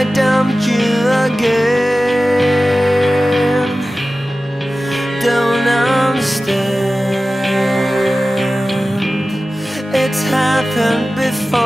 I dumped you again. Don't understand. It's happened before.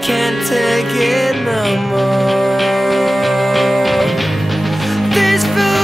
Can't take it no more. This food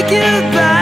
take you back.